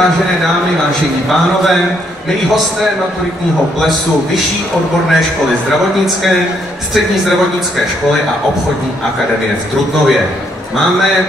Vážené dámy, vážení pánové, milí hosté maturitního plesu Vyšší odborné školy zdravotnické, Střední zdravotnické školy a obchodní akademie v Trutnově. Máme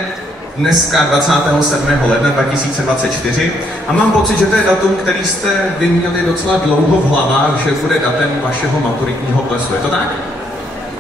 dneska 27. ledna 2024 a mám pocit, že to je datum, který jste vy měli docela dlouho v hlavách, že bude datem vašeho maturitního plesu. Je to tak?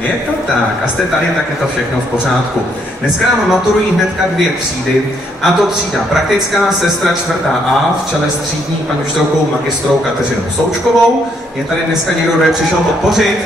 Je to tak. A jste tady, tak je to všechno v pořádku. Dneska nám maturují hnedka dvě třídy, a to třída praktická sestra čtvrtá A v čele s třídní panuštovkou magistrou Kateřinou Součkovou. Je tady dneska někdo, kdo je přišel podpořit?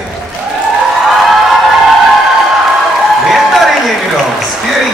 Je tady někdo, skvělý.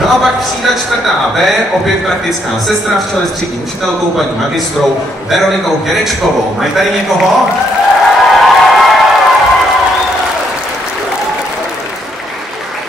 No a pak třída čtvrtá B, opět praktická sestra v čele s třídní učitelkou paní magistrou Veronikou Děrečkovou. Mají tady někoho?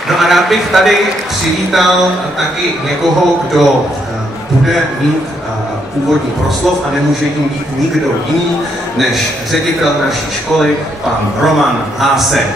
No a rád bych tady přivítal taky někoho, kdo eh, bude mít eh, úvodní proslov a nemůže jim být nikdo jiný než ředitel naší školy, pan Roman Hásek.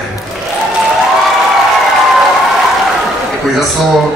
Děkuji za slovo.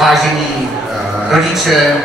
Vážení uh, rodiče,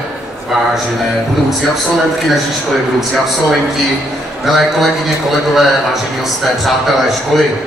vážené budoucí absolventky naší školy, budoucí absolventi, milé kolegyně, kolegové, vážení hosté, přátelé školy.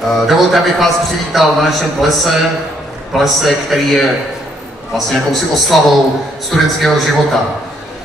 Uh, dovolte, abych vás přivítal na našem plese, plese, který je vlastně jakousi oslavou studentského života.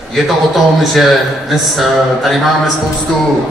Je to o tom, že dnes uh, tady máme spoustu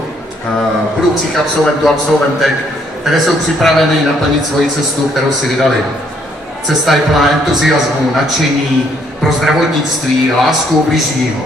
budoucích absolventů, absolventek, které jsou připraveny naplnit svoji cestu, kterou si vydali. Cesta je plná entuziasmu, nadšení pro zdravotnictví, lásku bližního.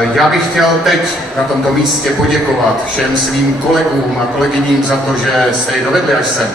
Já bych chtěl teď na tomto místě poděkovat všem svým kolegům a kolegyním za to, že jste ji dovedli až sem,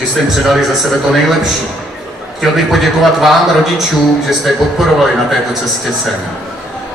že jste jim předali za sebe to nejlepší. Chtěl bych poděkovat vám, rodičům, že jste je podporovali na této cestě sem.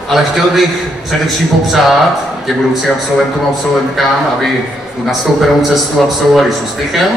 Ale chtěl bych především popřát těm budoucím absolventům a absolventkám, aby tu nastoupenou cestu absolvovali s úspěchem,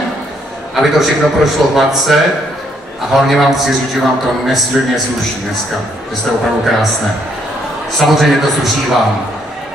aby to všechno prošlo v matce a hlavně vám chci říct, že vám to nesmírně sluší dneska, že jste opravdu krásné. Samozřejmě to sluší vám.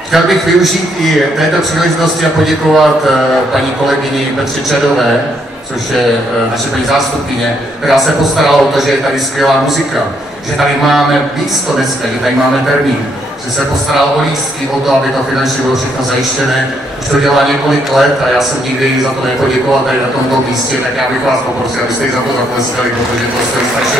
Chtěl bych využít i této příležitosti a poděkovat uh, paní kolegyni Petře Čadové, což je uh, naše paní zástupkyně, která se postarala o to, že je tady skvělá muzika, že tady máme místo dneska, že tady máme termín, že se postaral o lístky, o to, aby to finančně bylo všechno zajištěné. Už to dělá několik let a já jsem nikdy za to nepoděkoval tady na tomto místě, tak já bych vás poprosil, abyste za to zatleskali, protože to stojí strašně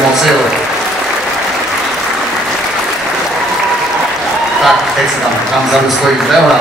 moc sil. Tak, teď si tam, tam vzadu stojí Leona.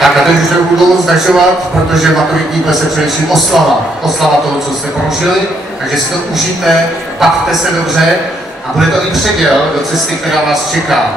Tak a teď už nebudu dlouho zdržovat, protože maturitní ples je především oslava. Oslava toho, co jste prožili, takže si to užijte, bavte se dobře a bude to i předěl do cesty, která vás čeká.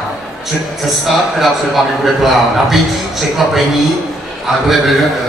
Cesta, která před vámi bude plná napětí, překvapení, ale bude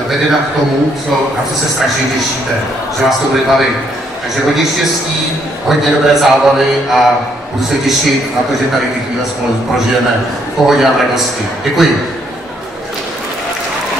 vedena k tomu, co, na co se strašně těšíte, že vás to bude bavit. Takže hodně štěstí, hodně dobré zábavy a budu se těšit na to, že tady ty chvíle spolu prožijeme v pohodě a v radosti. Děkuji.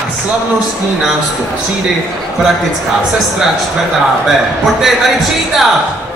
A slavnostní nástup třídy praktická sestra čtvrtá B. Pojďte tady přivítat!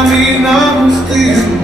I mean I'm still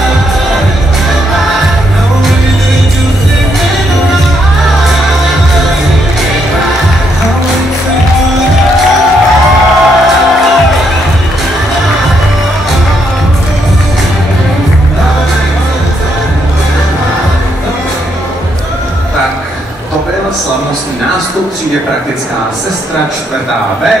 v třídě praktická sestra čtvrtá B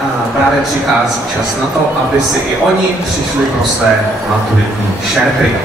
a právě přichází čas na to, aby si i oni přišli pro své maturitní šerpy.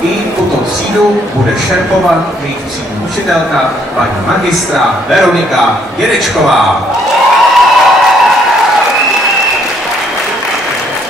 I tuto třídu bude šerpovat jejich třídní učitelka, paní magistra Veronika Dědečková.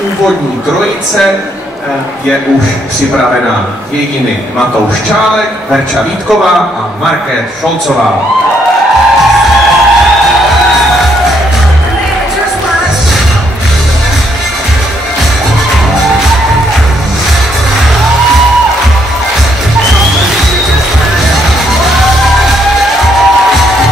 Úvodní trojice eh, je už připravená jediný Matouš Čálek, Verča Vítková a Market Šolcová.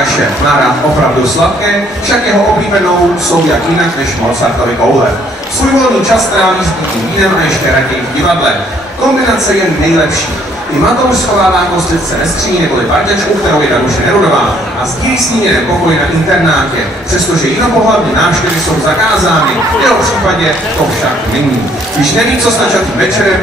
Kaše. Má rád opravdu sladké, však jeho oblíbenou jsou jak jinak než Mozartovy koule. Svůj volný čas tráví s vínem a ještě raději v divadle. Kombinace je nejlepší. I Matouš schovává kostřice ve skříni neboli parťačku, kterou je Danuše Nerudová a sdílí s ní jeden pokoj na internátě, přestože jinopohlavní návštěvy jsou zakázány. V jeho případě to však není. Když neví, co s načatým večerem,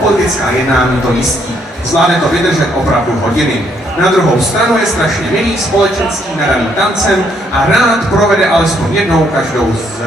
politická jednání to jistí. Zvládne to vydržet opravdu hodiny. Na druhou stranu je strašně milý, společenský, nadaný tancem a rád provede alespoň jednou každou z,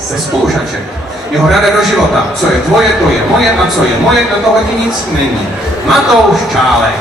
ze spolužaček. Jeho rada do života, co je tvoje, to je moje a co je moje, do toho ti nic není. Matouš Čálek.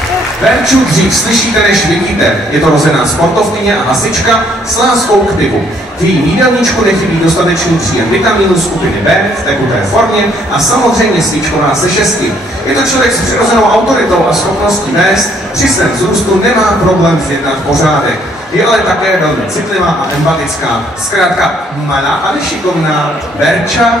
Verču dřív slyšíte, než vidíte. Je to rozená sportovkyně a hasička s láskou k pivu. V jejím jídelníčku nechybí dostatečný příjem vitamínů skupiny B v tekuté formě a samozřejmě svíčková se šesti. Je to člověk s přirozenou autoritou a schopností vést, při svém vzrůstu nemá problém zjednat pořádek. Je ale také velmi citlivá a empatická. Zkrátka malá, ale šikovná Verča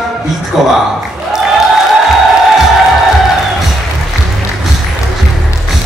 Vítková.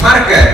Marke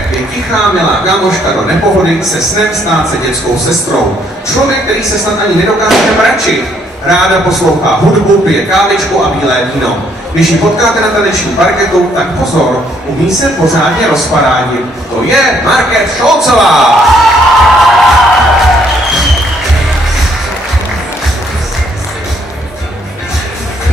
milá kámoška do nepohody se snem stát se dětskou sestrou. Člověk, který se snad ani nedokáže mračit. Ráda poslouchá hudbu, pije kávičku a bílé víno. Když ji potkáte na tanečním parketu, tak pozor, umí se pořádně rozpadánit. To je Market Šolcová!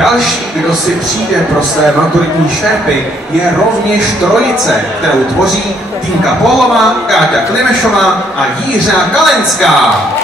Další, kdo si přijde pro své maturitní šerpy, je rovněž trojice, kterou tvoří Týnka Polová, Káťa Klimešová a Jířa Kalenská.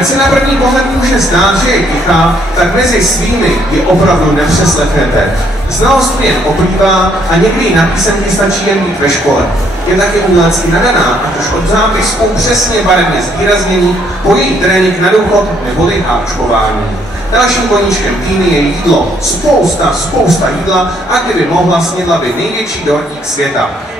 Ať se na první pohled může zdát, že je tichá, tak mezi svými je opravdu nepřeslechnete. Znalost jen oplývá a někdy na písemky stačí jen mít ve škole. Je taky umělecky nadaná, ať už od zápisků přesně barevně zvýraznění, po její trénink na důchod neboli háčkování. Dalším koníčkem Týny je jídlo. Spousta, spousta jídla a kdyby mohla, snědla by největší dortík světa.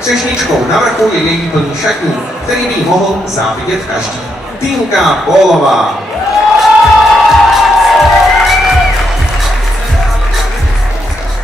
Třešničkou na vrchu je její plný šatník, který by mohl závidět každý. Týnka Polová.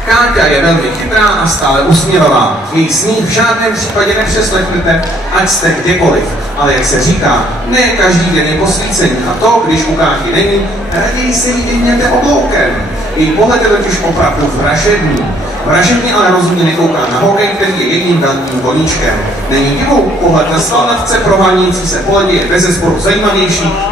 Káťa je velmi chytrá a stále usměvavá. Její smích v žádném případě nepřeslechnete, ať jste kdekoliv. Ale jak se říká, ne každý den je posvícení a to, když u Káti není, raději se jí vyhněte obloukem. Její pohled je totiž opravdu vražedný. Vražedný ale rozhodně nekouká na hokej, který je jedním velkým koníčkem. Není divu, pohled na svalnavce prohánějící se po ledě je bezesporu zajímavější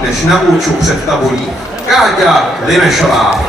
než na úču před tabulí. Káťa Limešová.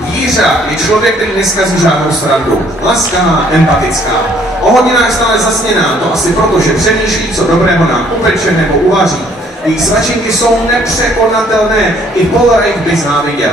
Míša je člověk, který neskazí žádnou srandu. Laskavá, empatická. O hodinách stále zasněná, to asi proto, že přemýšlí, co dobrého nám upeče nebo uvaří. Její svačinky jsou nepřekonatelné, i Polreich by záviděl.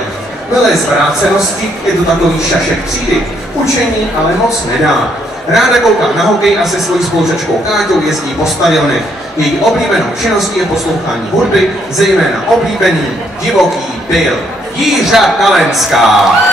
Milé zvrácenosti, je to takový šašek třídy. Učení ale moc nedá. Ráda kouká na hokej a se svojí spolužačkou Káťou jezdí po stadionech. Její oblíbenou činností je poslouchání hudby, zejména oblíbený divoký Bill. Jířa Kalenská.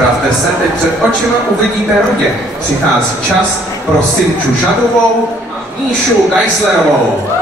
Připravte se, teď před očima uvidíte rudě. Přichází čas pro Simču Žadovou a Míšu Geislerovou.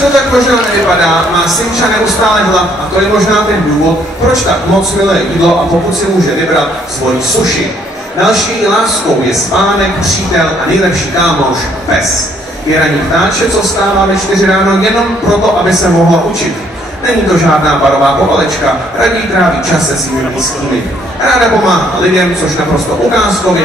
To tak možná nevypadá, má Simča neustále hlad a to je možná ten důvod, proč tak moc milé jídlo a pokud si může vybrat svoji suši. Další láskou je spánek, přítel a nejlepší kámoš pes. Je raní ptáče, co vstává ve čtyři ráno jenom proto, aby se mohla učit. Není to žádná barová povalečka, raději tráví čas se svými blízkými. Ráda pomáhá lidem, což naprosto ukázkově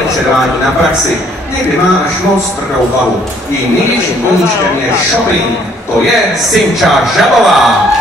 předvádí na praxi. Někdy má až moc tvrdou hlavu. Jejím největším koníčkem je shopping. To je Simča Žabová.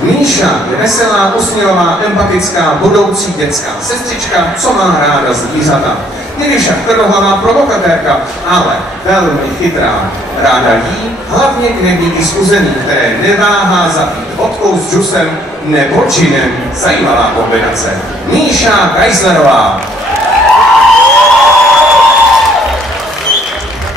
Míša je veselá, usměvavá, empatická, budoucí dětská sestřička, co má ráda zvířata. Není však tvrdohlavá provokatérka, ale velmi chytrá. Ráda jí, hlavně knedlíky z uzemí, které neváhá zapít vodkou s džusem nebo činem. Zajímavá kombinace. Míša Geislerová.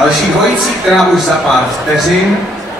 Další dvojicí, která už za pár vteřin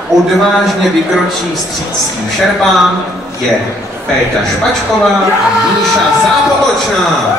odvážně vykročí střícím šerpám, je Péťa Špačková a Míša Zápotočná.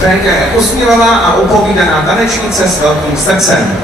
Péťa je usměvavá a upovídaná tanečnice s velkým srdcem.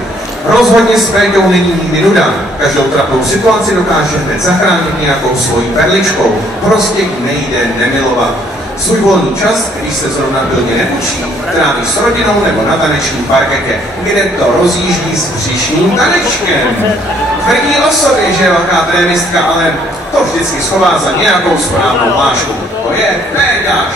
Rozhodně s Péťou není nuda. Každou trapnou situaci dokáže hned zachránit nějakou svojí perličkou. Prostě jí nejde nemilovat. Svůj volný čas, když se zrovna pilně neučí, tráví s rodinou nebo na tanečním parketě, kde to rozjíždí s břišním tanečkem. Tvrdí o sobě, že je velká trénistka, ale to vždycky schová za nějakou správnou mášku. To je Péťa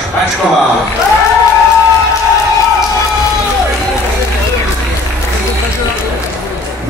Špačková.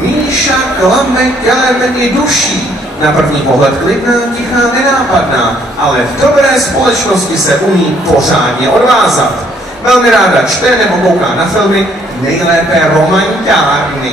Míša klame tělem i duší. Na první pohled klidná, tichá, nenápadná, ale v dobré společnosti se umí pořádně odvázat. Velmi ráda čte nebo kouká na filmy, nejlépe romantiárny.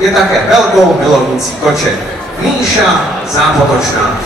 Je také velkou milovnicí koček. Míša Zápotočná.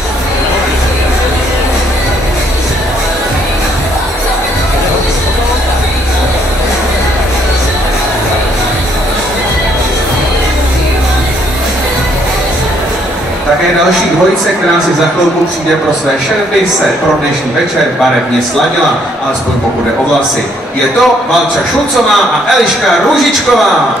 Také další dvojice, která si za chvilku přijde pro své šerby, se pro dnešní večer barevně sladila, alespoň pokud jde o vlasy. Je to Valča Šulcová a Eliška Růžičková.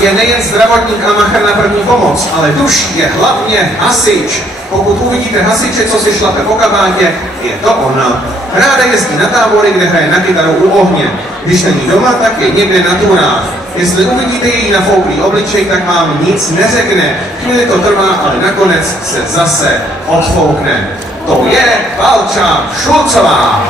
Je nejen zdravotník a machr na první pomoc, ale duší je hlavně hasič. Pokud uvidíte hasiče, co si šlape po kabátě, je to ona. Ráda jezdí na tábory, kde hraje na kytaru u ohně. Když není doma, tak je někde na turách. Jestli uvidíte její nafouklý obličej, tak vám nic neřekne. Chvíli to trvá, ale nakonec se zase odfoukne. To je Valča Šulcová.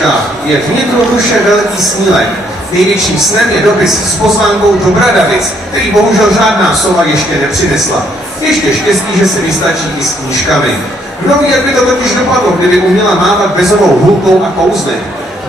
Eliška je vnitru duše velký snílek. Největším snem je dopis s pozvánkou do Bradavic, který bohužel žádná sova ještě nepřinesla. Ještě štěstí, že se vystačí i s knížkami. Kdo ví, jak by to totiž dopadlo, kdyby uměla mávat bezovou hulkou a kouzly.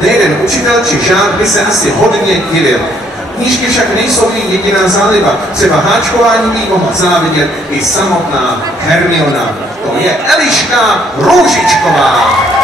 Nejeden učitel či žák by se asi hodně divil. Knížky však nejsou její jediná záliba. Třeba háčkování by mohla závidět i samotná Hermiona. To je Eliška Růžičková.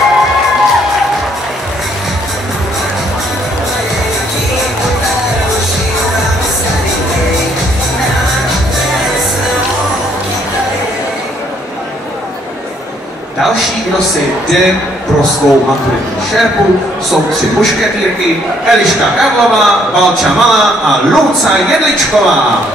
Další, kdo si jde pro svou maturitní šerpu, jsou tři mušketýrky, Eliška Karlová, Valča Malá a Luca Jedličková.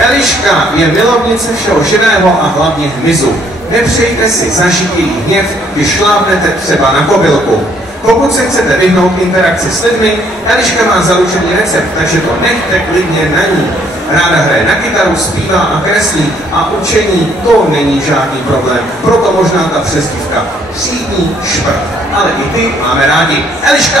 Eliška je milovnice všeho živého a hlavně hmyzu. Nepřejte si zažít její hněv, když šlápnete třeba na kobylku. Pokud se chcete vyhnout interakci s lidmi, Eliška má zaručený recept, takže to nechte klidně na ní. Ráda hraje na kytaru, zpívá a kreslí a učení to není žádný problém. Proto možná ta přezdívka třídní šprt. Ale i ty máme rádi. Eliška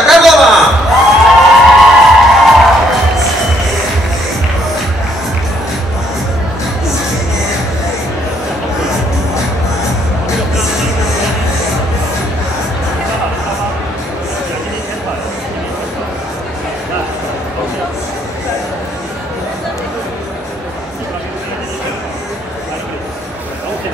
Karlová!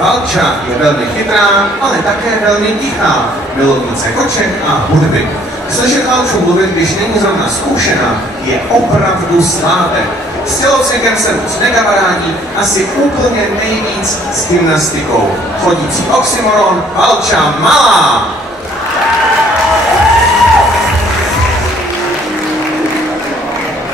Valča je velmi chytrá, ale také velmi tichá, milovnice koček a hudby. Slyšet Valču mluvit, když není zrovna zkušená, je opravdu svátek. S tělocvikem se moc nekamarádí, asi úplně nejvíc s gymnastikou. Chodící oxymoron, Valča malá!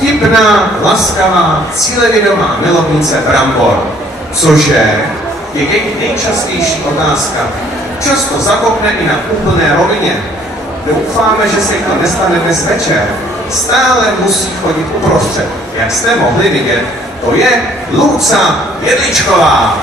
Vtipná, laskavá, cílevědomá milovnice brambor. Cože? Je její nejčastější otázka. Často zakopne i na úplné rovině. Doufáme, že se to nestane dnes večer. Stále musí chodit uprostřed. Jak jste mohli vidět, to je Luca Jedličková.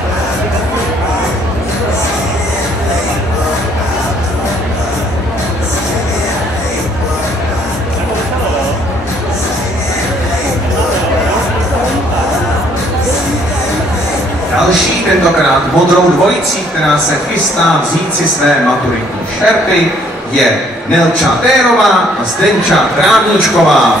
Modrou dvojicí, která se chystá vzít si své maturitní šerpy, je Nelča Térová a Zdenča Trávníčková.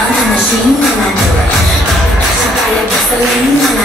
I'm a machine and I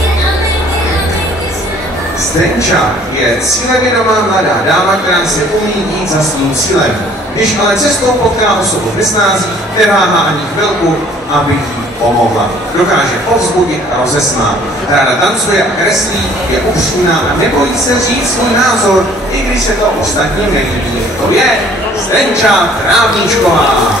Zdenča je cílevědomá mladá dáma, která si umí jít za svým cílem. Když ale cestou potká osobu v nesnází, neváhá ani chvilku, aby jí pomohla. Dokáže povzbudit a rozesmát. Ráda tancuje a kreslí, je upřímná a nebojí se říct svůj názor, i když se to ostatním nelíbí. To je Zdenča Trávníčková.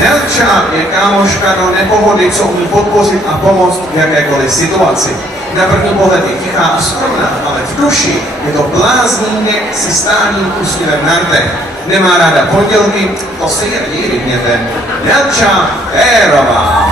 Nelča je kámoška do nepohody, co umí podpořit a pomoct v jakékoliv situaci. Na první pohled je tichá a skromná, ale v duši je to bláznínek si stálým úsměvem na rtech. Nemá ráda pondělky, to si je raději vypněte. Nelča Férová.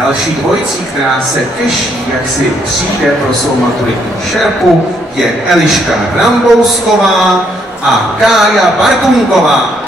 Další dvojicí, která se těší, jak si přijde pro svou maturitní šerpu, je Eliška Rambousková a Kája Bartunková.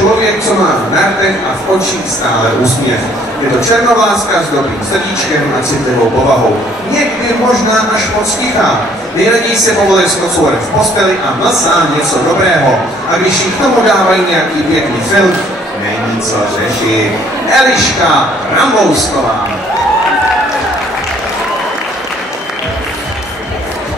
Člověk, co má na rtech a v očích stále úsměv. Je to černovláska s dobrým srdíčkem a citlivou povahou. Někdy možná až moc tichá. Nejraději se povoluje s kocourem v posteli a mlsá něco dobrého. A když jí k tomu dávají nějaký pěkný film, není co řešit. Eliška Rambousková.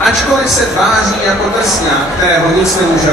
Ačkoliv se tváří jako drsňák, kterého nic nemůže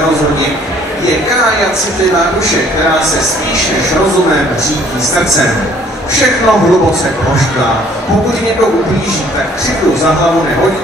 je Kája citlivá duše, která se spíš než rozumem řídí srdcem. Všechno hluboce poštvá. Pokud někdo ublíží, tak křiklu za hlavu nehodí.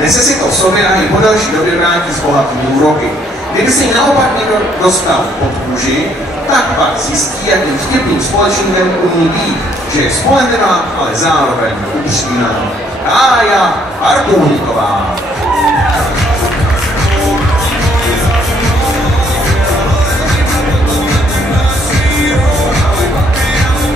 Nese si to v sobě a i po další době vrátí s bohatými úroky. Kdyby si naopak někdo dostal pod kůži, tak pak zjistí, jakým vtipným společníkem umí být, že je spolehlivá, ale zároveň upřímná. Kája Artulníková.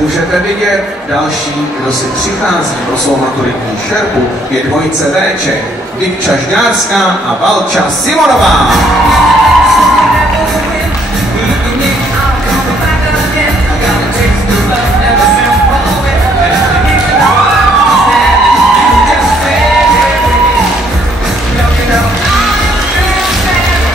Můžete vidět, další, kdo si přichází pro svou maturitní šerpu, je dvojice Véček, Vikča Žďárská a Valča Simonová.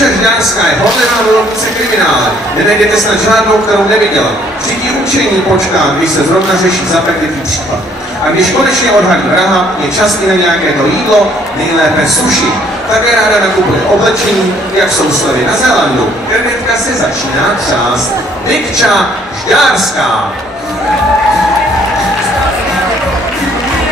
Vikča Žďárská je hodná milovnice kriminále. Nenajdete snad žádnou, kterou neviděla. Přijdi učení počká, když se zrovna řeší zapeklitý případ. A když konečně odhalí vraha, je čas i na nějaké to jídlo, nejlépe suši. Také ráda nakupuje oblečení, jak jsou slevy na Zélandu. Krnetka se začíná třást. Vikča Žďárská.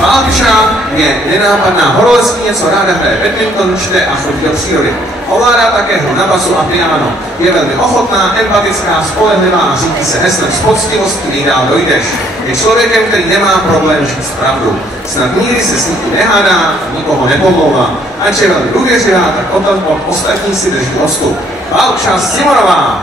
Válča je nenápadná horolezkyně, co ráda hraje badminton, čte a chodí do přírody. Ovládá také hru na basu a piano. Je velmi ochotná, empatická, spolehlivá a řídí se heslem s poctivostí nejdál dojdeš. Je člověkem, který nemá problém říct pravdu. Snad nikdy se s nikým nehádá, nikoho nepomlouvá. Ač je velmi důvěřivá, tak od, od si drží odstup. Válča Simonová.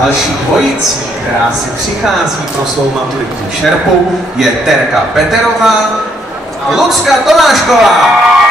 Další dvojicí, která si přichází pro svou maturitní šerpu, je Terka Peterová a Lucka Tomášková.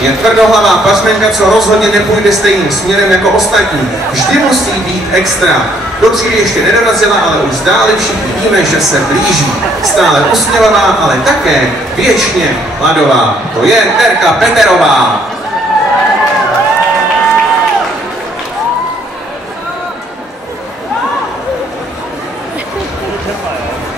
Je tvrdohlavá pařmenka, co rozhodně nepůjde stejným směrem jako ostatní. Vždy musí být extra. Do třídy ještě nedorazila, ale už zdále všichni víme, že se blíží. Stále usměvavá, ale také věčně mladová. To je Terka Peterová.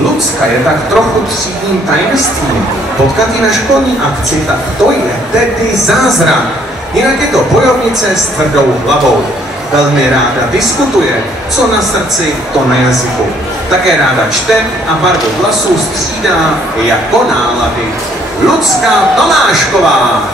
Lucka je tak trochu třídním tajemstvím. Potkat ji na školní akci, tak to je tedy zázrak. Jinak je to bojovnice s tvrdou hlavou. Velmi ráda diskutuje, co na srdci, to na jazyku. Také ráda čte a barvu vlasů střídá jako nálady. Lucka Tomášková.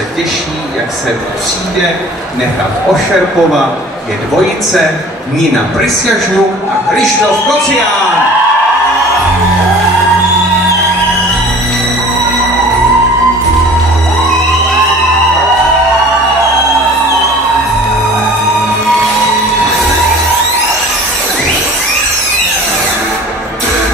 Se těší, jak se přijde nechat ošerpovat, je dvojice Nina Prysjažnuk a Krištof Kocián.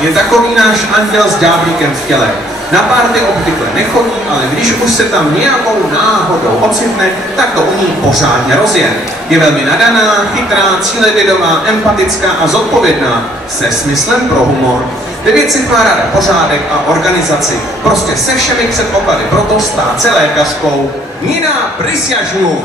Je takový náš anděl s ďáblíkem v těle. Na párty obvykle nechodí, ale když už se tam nějakou náhodou ocitne, tak to u ní pořádně rozje. Je velmi nadaná, chytrá, cílevědomá, empatická a zodpovědná, se smyslem pro humor. Ve věci má ráda pořádek a organizaci. Prostě se všemi předpoklady proto stát se lékařkou. Nina Prysjažnu.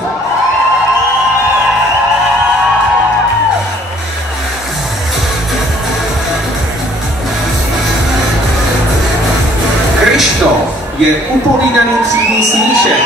Je upovídaný třídní smíšek,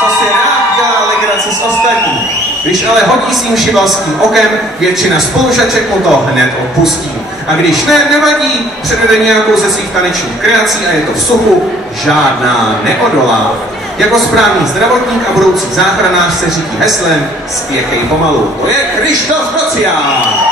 co si rád dělá legraci z ostatní. Když ale hodí svým šibalským okem, většina spolužaček mu to hned odpustí. A když ne, nevadí, předvede nějakou ze svých tanečních kreací a je to v suchu, žádná neodolá. Jako správný zdravotník a budoucí záchranář se řídí heslem Spěchej pomalu. To je Krištof Kocián.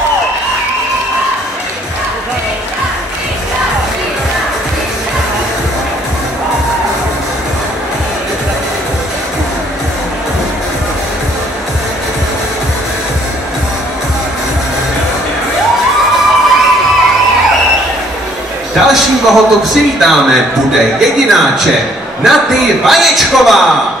Dalším, koho tu přivítáme, bude jedináček Naty Vaječková.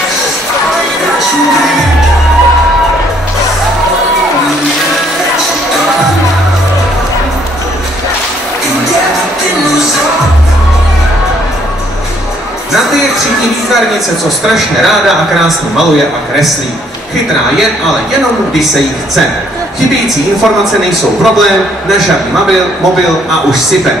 Naty je třídní výtvarnice, co strašně ráda a krásně maluje a kreslí. Chytrá je, ale jenom když se jí chce. Chybějící informace nejsou problém, nažaví mobil, mobil a už sype.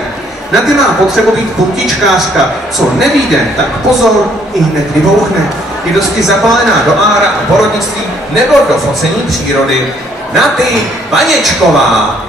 Na ty má potřebu být puntičkářka, co nevíde, tak pozor, i hned vybouchne. Je dosti zapálená do ára a porodnictví nebo do focení přírody. Na ty Vaněčková.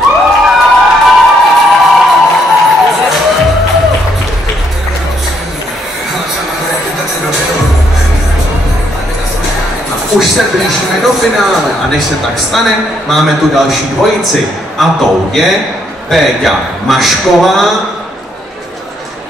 Už se blížíme do finále a než se tak stane, máme tu další dvojici. A tou je Péťa Mašková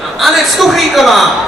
a Anec Tuchlíková.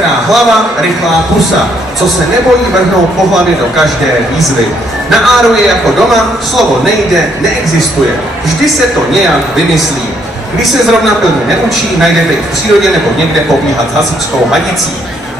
Chytrá hlava, rychlá pusa, co se nebojí vrhnout po hlavě do každé výzvy. Na Áru je jako doma, slovo nejde, neexistuje. Vždy se to nějak vymyslí. Když se zrovna plně neučí, najdete v přírodě nebo někde pobíhat s hasičskou hadicí.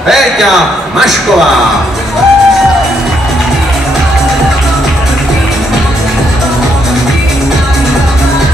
Péťa Mašková.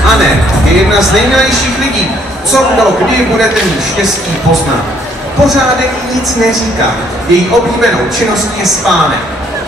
Anet je jedna z nejmilejších lidí, co kdo kdy budete mít štěstí poznat. Pořádek nic neříká, její oblíbenou činností je spánek.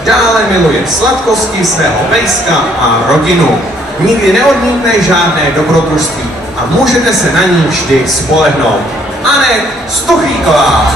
Dále miluje sladkosti svého pejska a rodinu. Nikdy neodmítne žádné dobrodružství a můžete se na ní vždy spolehnout. Anet Stuchlíková.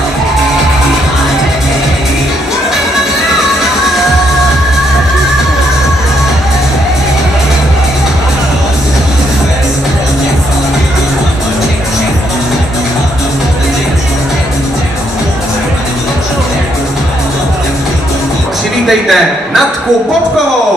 One to fight.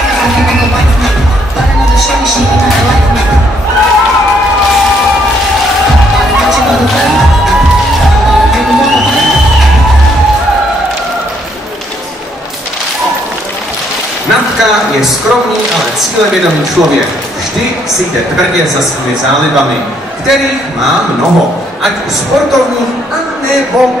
Natka je skromný, ale cílevědomý člověk. Vždy si jde tvrdě za svými zálibami, kterých má mnoho, ať sportovních, a nebo.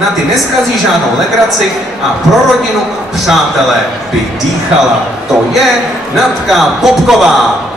Na ty neskazí žádnou legraci a pro rodinu a přátele by dýchala. To je Natka Popková.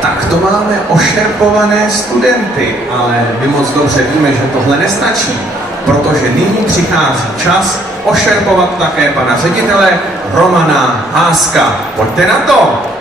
Tak to máme ošerpované studenty, ale my moc dobře víme, že tohle nestačí, protože nyní přichází čas ošerpovat také pana ředitele Romana Háska. Pojďte na to!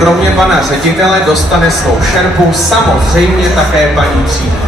Kromě pana ředitele dostane svou šerpu samozřejmě také paní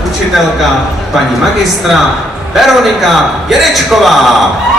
učitelka, paní magistra Veronika Jerečková.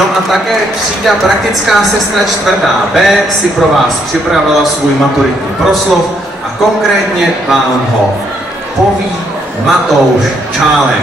No a také třída praktická sestra čtvrtá B si pro vás připravila svůj maturitní proslov a konkrétně vám ho poví Matouš Čálek.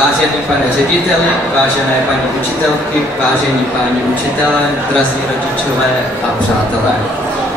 Vážený pane řediteli, vážené paní učitelky, vážení páni učitelé, drazí rodičové a přátelé.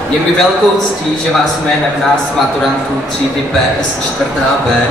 Je mi velkou ctí, že vás jménem nás, maturantů třídy PS 4B,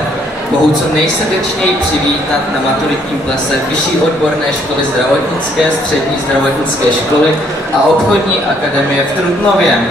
mohu co nejsrdečněji přivítat na maturitním plese Vyšší odborné školy zdravotnické, střední zdravotnické školy a obchodní akademie v Trutnově.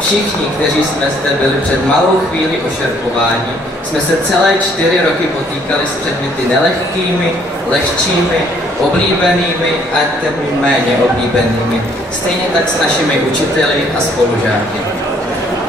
Všichni, kteří jsme zde byli před malou chvíli ošerpování, jsme se celé čtyři roky potýkali s předměty nelehkými, lehčími, oblíbenými a těmi méně oblíbenými. Stejně tak s našimi učiteli a spolužáky.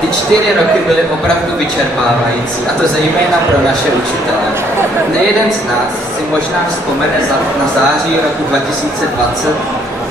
Ty čtyři roky byly opravdu vyčerpávající, a to zejména pro naše učitele. Nejeden z nás si možná vzpomene na září roku 2020,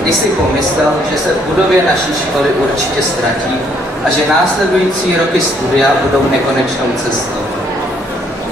kdy si pomyslel, že se v budově naší školy určitě ztratí a že následující roky studia budou nekonečnou cestou.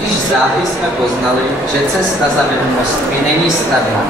Již záhy jsme poznali, že cesta za vědomostmi není snadná.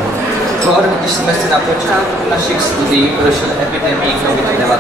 Kor, když jsme si na počátku našich studií prošli epidemii COVID-19,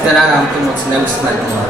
která nám to moc neusnadnila.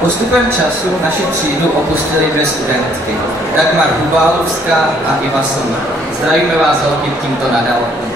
Postupem času naši třídu opustili dvě studentky, Dagmar Hubálovská a Iva Sommer. Zdravíme vás holky tímto nadálku.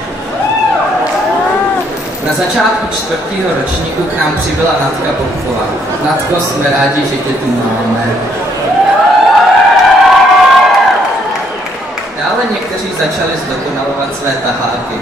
Na začátku čtvrtého ročníku k nám přibyla Natka Popková. Natko, jsme rádi, že tě tu máme. Dále někteří začali zdokonalovat své taháky.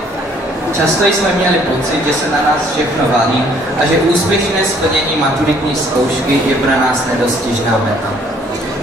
Často jsme měli pocit, že se na nás všechno valí a že úspěšné splnění maturitní zkoušky je pro nás nedostižná meta.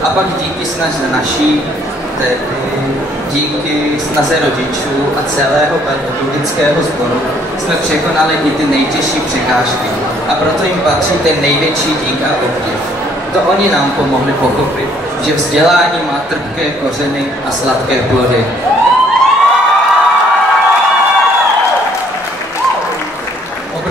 A pak díky snaze naší, tedy díky snaze rodičů a celého pedagogického sboru jsme překonali i ty nejtěžší překážky a proto jim patří ten největší dík a obdiv. To oni nám pomohli pochopit, že vzdělání má trpké kořeny a sladké plody.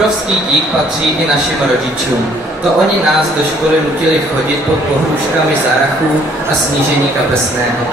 Obrovský dík patří i našim rodičům. To oni nás do školy nutili chodit pod pohrůžkami zarachů a snížení kapesného.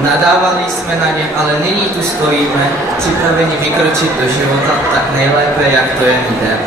Nadávali jsme na ně, ale nyní tu stojíme, připraveni vykročit do života tak nejlépe, jak to jen jde.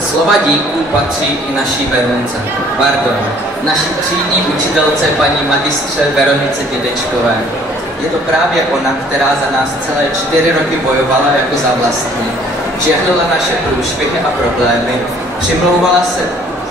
Slova díků patří i naší Verunce, pardon, naší třídní učitelce paní magistře Veronice Dědečkové. Je to právě ona, která za nás celé čtyři roky bojovala jako za vlastní. Žehlila naše průšvihy a problémy, přimlouvala se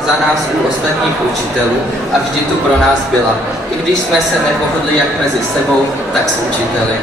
za nás u ostatních učitelů a vždy tu pro nás byla, i když jsme se nepohodli jak mezi sebou, tak s učiteli.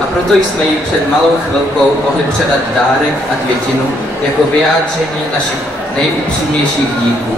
A proto jsme jí před malou chvilkou mohli předat dárek a květinu jako vyjádření našich nejupřímnějších díků.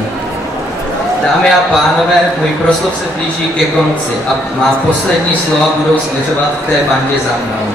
Dámy a pánové, můj proslov se blíží ke konci a má poslední slova budou směřovat k té bandě za mnou.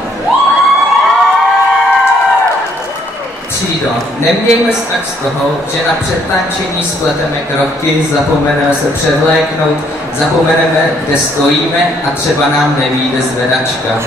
Třído, nemějme strach z toho, že na přetančení spleteme kroky, zapomeneme se převléknout, zapomeneme, kde stojíme a třeba nám nevíde zvedačka.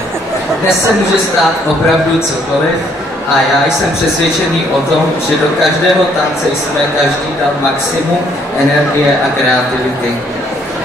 Dnes se může stát opravdu cokoliv a já jsem přesvědčený o tom, že do každého tance jsme každý dal maximum energie a kreativity.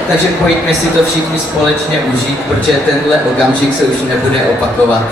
Takže pojďme si to všichni společně užít, protože tenhle okamžik se už nebude opakovat.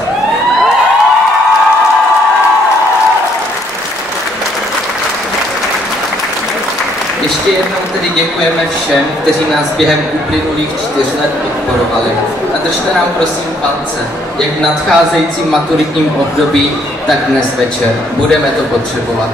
Ještě jednou tedy děkujeme všem, kteří nás během uplynulých čtyř let podporovali. A držte nám prosím palce, jak v nadcházejícím maturitním období, tak dnes večer. Budeme to potřebovat.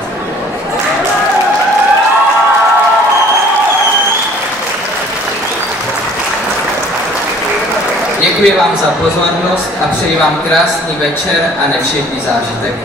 Děkuji vám za pozornost a přeji vám krásný večer a nevšední zážitek.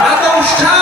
Matouš Čálek